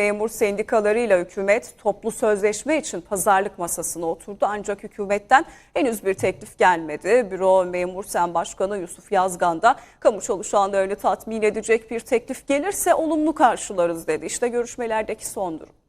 memur sendikalarıyla hükümet toplu sözleşme için pazarlık masasına oturdu. Ancak hükümetten henüz bir teklif gelmedi. Büro Memur Sen Başkanı Yusuf Yazgan da kamu çalışanlarını tatmin edecek bir teklif gelirse olumlu karşılarız dedi. İşte görüşmelerdeki son durum.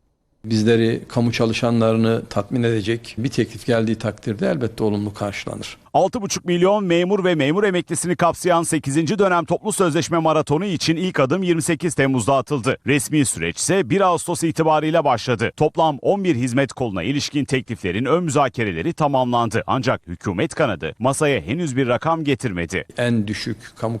Bizleri, kamu çalışanlarını tatmin edecek bir teklif geldiği takdirde elbette olumlu karşılanır. 6,5 milyon memur ve memur emeklisini kapsayan 8. dönem toplu sözleşme maratonu için ilk adım 28 Temmuz'da atıldı. Resmi süreç ise 1 Ağustos itibariyle başladı. Toplam 11 hizmet koluna ilişkin tekliflerin ön müzakereleri tamamlandı. Ancak hükümet kanadı masaya henüz bir rakam getirmedi. En düşük kamu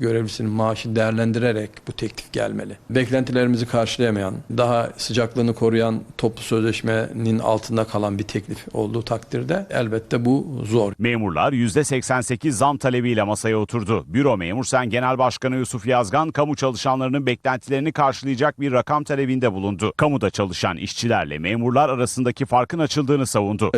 görevlisinin maaşı değerlendirerek bu teklif gelmeli. Beklentilerimizi karşılayamayan, daha sıcaklığını koruyan toplu sözleşmenin altında kalan bir teklif olduğu takdirde elbette bu zor. Memurlar %88 zam talebiyle masaya oturdu. Büro Memur Sen Genel Başkanı Yusuf Yazgan, kamu çalışanlarının beklentilerini karşılayacak bir rakam talebinde bulundu. Kamuda çalışan işçilerle memurlar arasındaki farkın açıldığını savundu.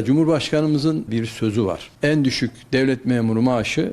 Cumhurbaşkanımızın bir sözü var. En düşük devlet memuru maaşı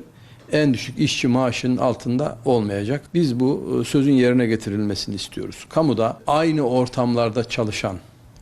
en düşük işçi maaşının altında olmayacak. Biz bu e, sözün yerine getirilmesini istiyoruz. Kamuda aynı ortamlarda çalışan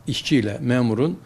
işçiyle memurun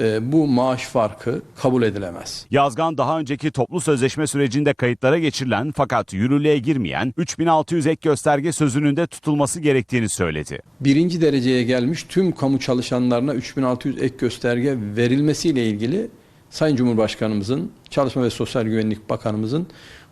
e, bu maaş farkı kabul edilemez. Yazgan daha önceki toplu sözleşme sürecinde kayıtlara geçirilen fakat yürürlüğe girmeyen 3600 ek gösterge sözünün de tutulması gerektiğini söyledi. Birinci dereceye gelmiş tüm kamu çalışanlarına 3600 ek gösterge verilmesiyle ilgili Sayın Cumhurbaşkanımızın, Çalışma ve Sosyal Güvenlik Bakanımızın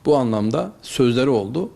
bu anlamda sözleri oldu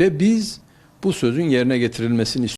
ve biz bu sözün yerine getirilmesini istiyoruz.